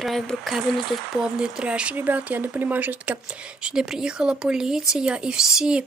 Граю в Брукевені, тут повний треш. Ребят, я не розумію, що таке. Сюди приїхала поліція і всі.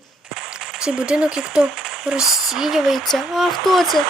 Цей будинок як то розсіюється. А хто це?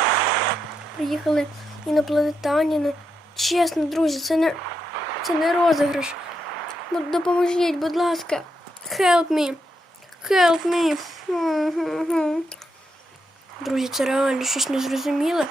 Приїхали інопланетяни. Чесно, друзі, це не, це не розіграш. Допоможіть, будь ласка. Help me. Help me. Друзі, це реально щось незрозуміле.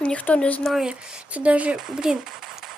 Ніхто не знає. Це навіть, блін,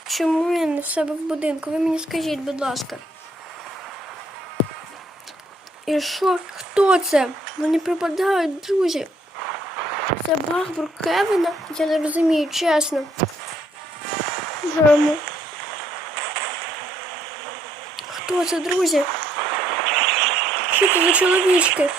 чому я не в себе в будинку? Ви мені скажіть, будь ласка. І що? Хто це? Вони припадають, друзі. Це баг Брукевена? Я не розумію, чесно. Жамо. Хто це, друзі? Що це за чоловічки?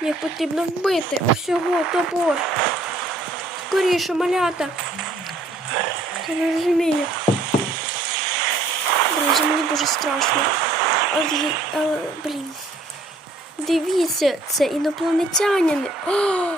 Їх потрібно вбити. Усього топор. Скоріше, малята. Я не розумію. Друзі, мені дуже страшно. Але, блін. Дивіться, це інопланетяни. О,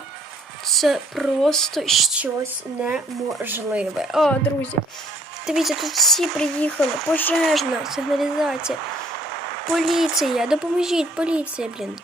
це просто щось неможливе. О, друзі. Дивіться, тут всі приїхали. Пожежна, сигналізація. Поліція, допоможіть, поліція, блін.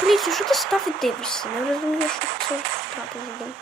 Поліцію, що ти став і дивишся? Не розумію, що це трапилося.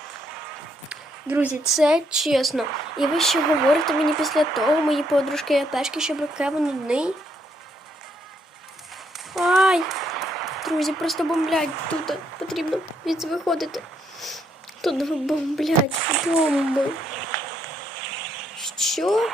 Друзі, це чесно. І ви ще говорите мені після того, мої подружки і пешки, що Брукевен нудний? Ай! Друзі, просто бомблять тут. Потрібно від виходити. Тут бомблять бомби. Що?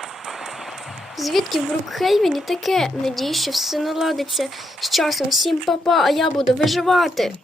Звідки в Брукхейвені таке? Надію, що все наладиться з часом. Всім папа, а я буду виживати.